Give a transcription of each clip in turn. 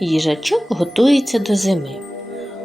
їжачок готується до зими.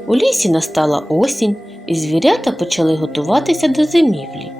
У лісі настала осінь, і звірята почали готуватися до зимівлі.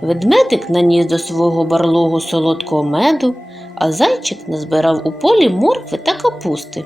Ведмедик наніс до свого барлогу солодкого меду, а зайчик назбирав у полі моркви та капусти.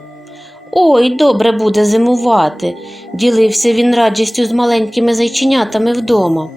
Ой, добре буде зимувати, ділився він радістю з маленькими зайченятами вдома.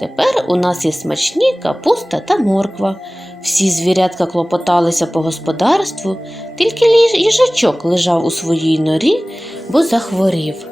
Тепер у нас є смачні капуста та морква. Всі звірятка клопоталися по господарству, тільки їжачок лежав у своїй норі, бо захворів.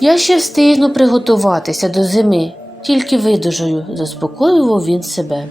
Я ще встигну приготуватися до зими, тільки видужую, заспокоював він себе.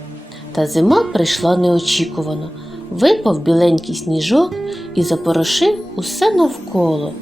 Та зима прийшла неочікувано. Випав біленький сніжок і запорошив усе навколо.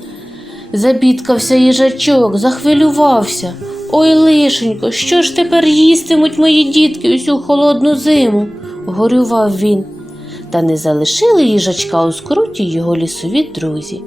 Забідкався їжачок, захвилювався. Ой, лишенько, що ж тепер їстимуть мої дітки усю холодну зиму? горював він. Та не залишили їжачка у скруті його лісові друзі.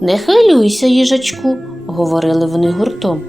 Не хвилюйся, їжачку, говорили вони гуртом.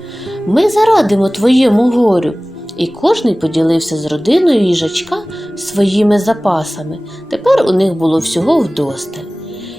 Ми зарадимо твоєму горю. І кожний поділився з родиною їжачка своїми запасами. Тепер у них було всього вдосталь.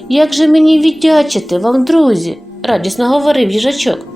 Як же мені віддячити вам, друзі? радісно говорив їжачок.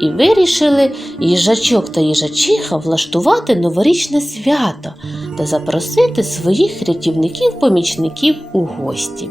І вирішили їжачок та їжачиха влаштувати новорічне свято та запросити своїх рятівників-помічників у гості.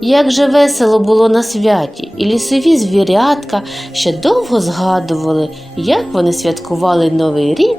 Як же весело було на святі, і лісові звірятка ще довго згадували, як вони святкували Новий рік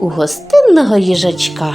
у гостинного їжачка.